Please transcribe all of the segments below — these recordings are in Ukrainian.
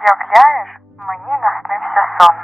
Уявляєш, мені наснився сон.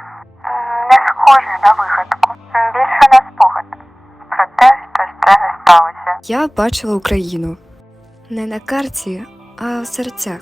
Не схожий на вигадку. Більше на спогад. Про те, що ще не сталося. Я бачила Україну не на карті, а в серцях.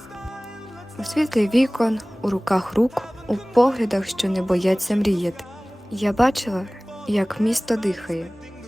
У світлі вікон, у руках рук, у поглядах, що не бояться мріяти. Я бачила, як місто дихає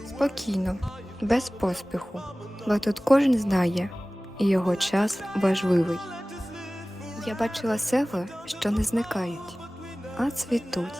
спокійно, без поспіху, бо тут кожен знає, і його час важливий. Я бачила села, що не зникають, а цвітуть,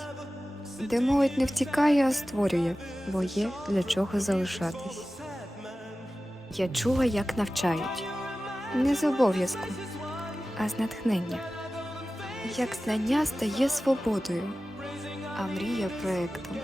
де молодь не втікає, а створює, бо є для чого залишатись. Я чула, як навчають. Не з обов'язку, а з натхнення. Як знання стає свободою, а мрія проектом.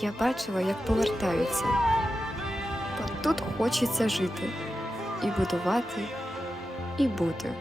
Я бачила, як повертаються. Бо тут хочеться жити, і будувати, і бути.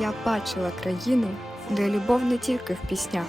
Я бачила країну, де любов не тільки в піснях,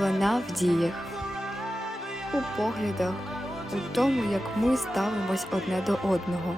вона в діях у поглядах, у тому, як ми ставимось одне до одного.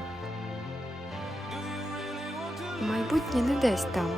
Майбутнє не десь там,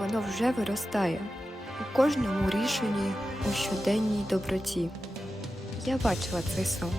воно вже виростає у кожному рішенні, у щоденній доброті. Я бачила цей сон,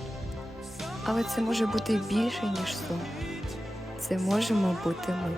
але це може бути більше, ніж сон. Це можемо бути ми.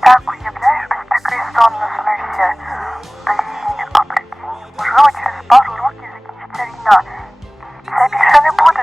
Так, уявляєш, ось такий сон наснився. Блін, а прикинь, можливо, через пару років закінчиться війна. І це більше не буде.